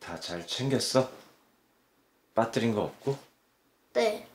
다 잘 챙겼어? 빠뜨린 거 없고? 네.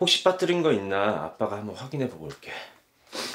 혹시 빠뜨린 거 있나 아빠가 한번 확인해 보고 올게.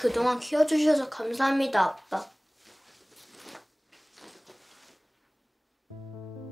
그동안 키워주셔서 감사합니다, 아빠.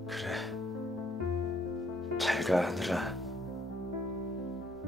그래. 잘 가, 하늘아.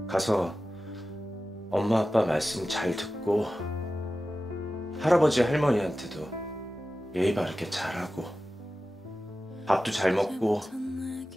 가서 엄마 아빠 말씀 잘 듣고 할아버지 할머니한테도 예의 바르게 잘하고 밥도 잘 먹고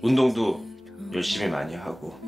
운동도 열심히 많이 하고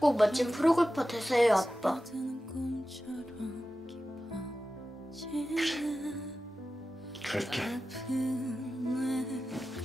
꼭 멋진 프로골퍼 되세요, 아빠. 그럴게.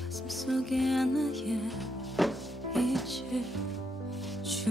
가슴 속에 하나의 빛을 주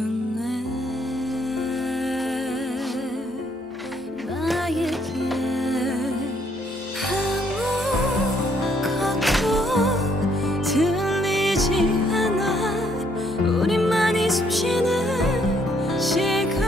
숨쉬는 시간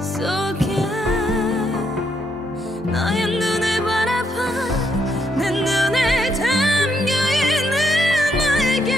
속에 너의 눈을 바라봐. 내 눈에 담겨있는 너에게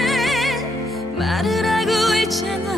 말을 하고 있잖아.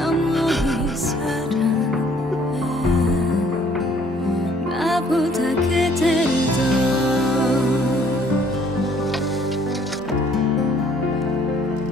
영원히 사랑해. 나보다 그대를 더.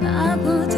나보다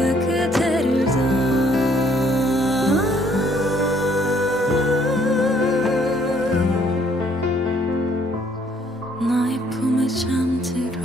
품에 잠들어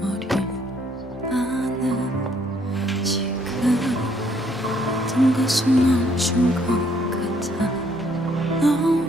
버린 나는 지금 모든 것은 멈춘 것 같아. 너와